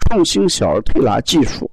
创新小儿推拿技术，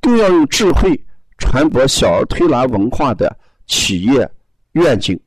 更要用智慧传播小儿推拿文化的企业愿景。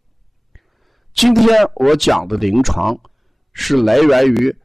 今天我讲的临床是来源于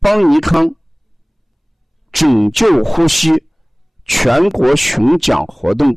邦尼康拯救呼吸全国巡讲活动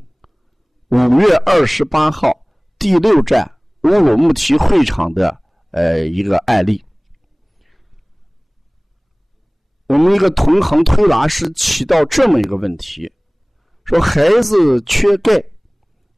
五月二十八号第六站乌鲁木齐会场的呃一个案例。我们一个同行推拿师提到这么一个问题，说孩子缺钙，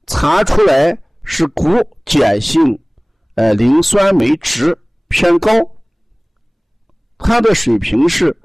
查出来是骨碱性，呃磷酸酶值偏高，他的水平是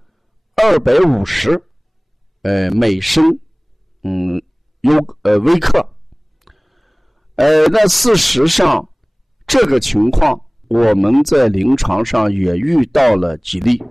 二百五十，呃每升，嗯优呃微克，呃那事实上这个情况我们在临床上也遇到了几例。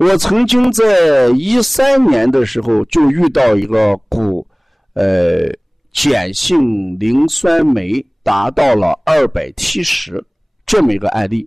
我曾经在一三年的时候就遇到一个骨，呃，碱性磷酸酶达到了二百七十这么一个案例。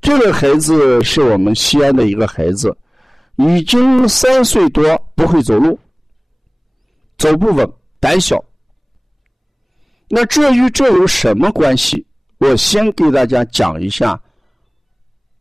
这个孩子是我们西安的一个孩子，已经三岁多，不会走路，走不稳，胆小。那这与这有什么关系？我先给大家讲一下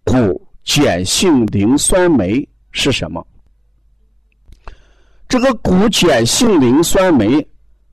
骨。碱性磷酸酶是什么？这个骨碱性磷酸酶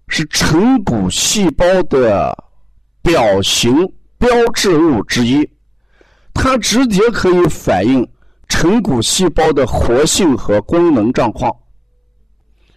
是成骨细胞的表型标志物之一，它直接可以反映成骨细胞的活性和功能状况。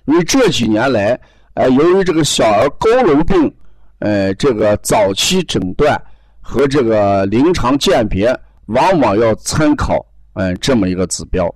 因为这几年来，呃，由于这个小儿佝偻病，呃，这个早期诊断和这个临床鉴别。往往要参考嗯这么一个指标，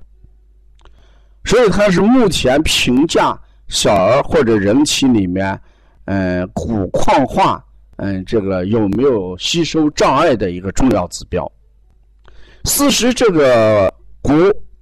所以它是目前评价小儿或者人体里面嗯骨矿化嗯这个有没有吸收障碍的一个重要指标。事实，这个骨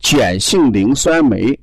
碱性磷酸酶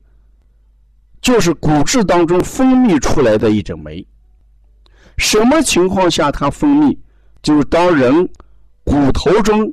就是骨质当中分泌出来的一种酶。什么情况下它分泌？就是当人骨头中。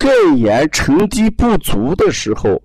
钙盐沉积不足的时候，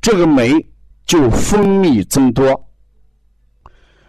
这个酶就分泌增多。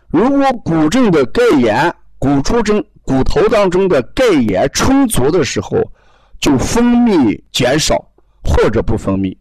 如果骨正的钙盐、骨出中骨头当中的钙盐充足的时候，就分泌减少或者不分泌。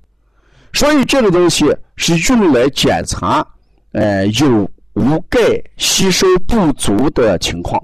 所以这个东西是用来检查，呃，有无钙吸收不足的情况。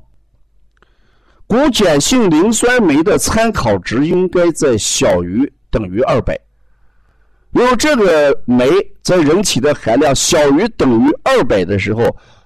骨碱性磷酸酶的参考值应该在小于等于二百。如果这个酶在人体的含量小于等于二百的时候，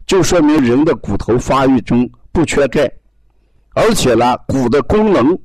就说明人的骨头发育中不缺钙，而且呢，骨的功能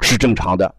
是正常的。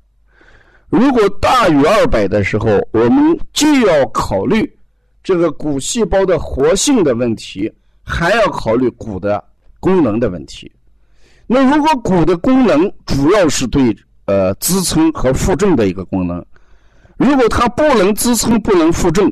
如果大于二百的时候，我们既要考虑这个骨细胞的活性的问题，还要考虑骨的功能的问题。那如果骨的功能主要是对呃支撑和负重的一个功能，如果它不能支撑、不能负重，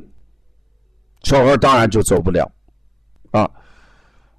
小孩当然就走不了，啊，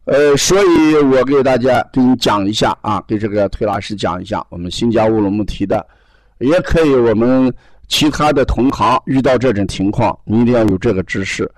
呃，所以我给大家给你讲一下啊，给这个推拿师讲一下，我们新疆乌鲁木齐的，也可以我们其他的同行遇到这种情况，你一定要有这个知识。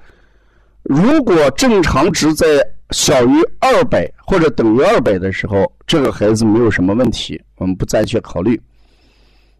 如果正常值在小于二百或者等于二百的时候，这个孩子没有什么问题，我们不再去考虑。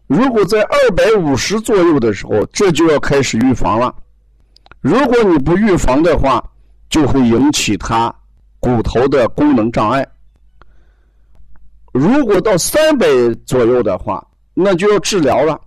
如果在二百五十左右的时候，这就要开始预防了。如果你不预防的话，就会引起他骨头的功能障碍。如果到三百左右的话，那就要治疗了。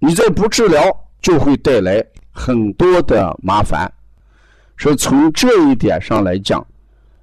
你再不治疗，就会带来很多的麻烦。所以从这一点上来讲，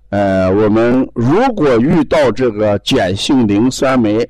呃，我们如果遇到这个碱性磷酸酶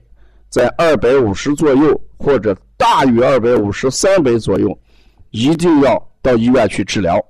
在二百五十左右，或者大于二百五十三百左右，一定要到医院去治疗，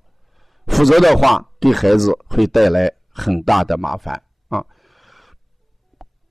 否则的话，给孩子会带来很大的麻烦啊。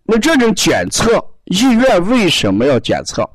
那这种检测，医院为什么要检测？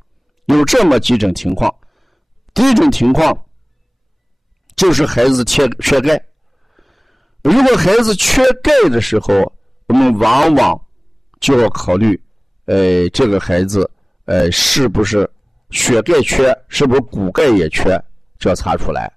有这么几种情况。第一种情况就是孩子缺缺钙。如果孩子缺钙的时候，我们往往就要考虑，呃，这个孩子呃是不是血钙缺，是不是骨钙也缺，就要查出来。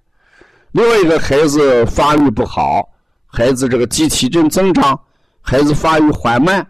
另外一个孩子发育不好，孩子这个机体正增长，孩子发育缓慢。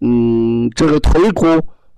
嗯，这个腿骨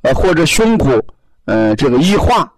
呃或者胸骨，呃这个异化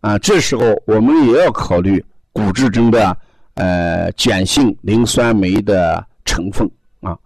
啊，这时候我们也要考虑骨质增的呃碱性磷酸酶的成分啊。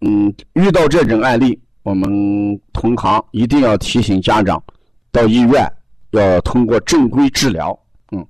嗯，遇到这种案例，我们同行一定要提醒家长到医院要通过正规治疗。嗯，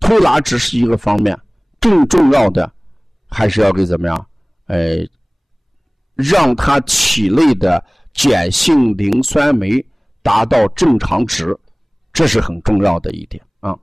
推拿只是一个方面，更重要的还是要给怎么样？哎。让他体内的碱性磷酸酶达到正常值，这是很重要的一点啊。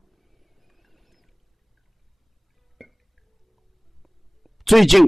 最近，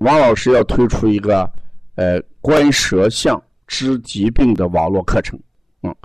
王老师要推出一个呃观舌象知疾病的网络课程，嗯，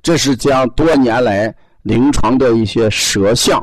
这是将多年来临床的一些舌象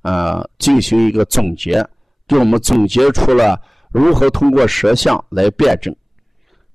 啊进行一个总结，给我们总结出了。如何通过舌象来辨证？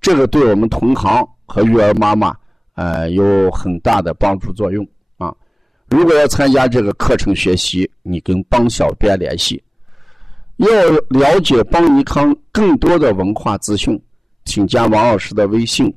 这个对我们同行和育儿妈妈，呃，有很大的帮助作用啊！如果要参加这个课程学习，你跟帮小编联系。要了解邦尼康更多的文化资讯，请加王老师的微信：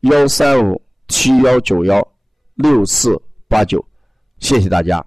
幺三五七幺九幺六四八九。谢谢大家。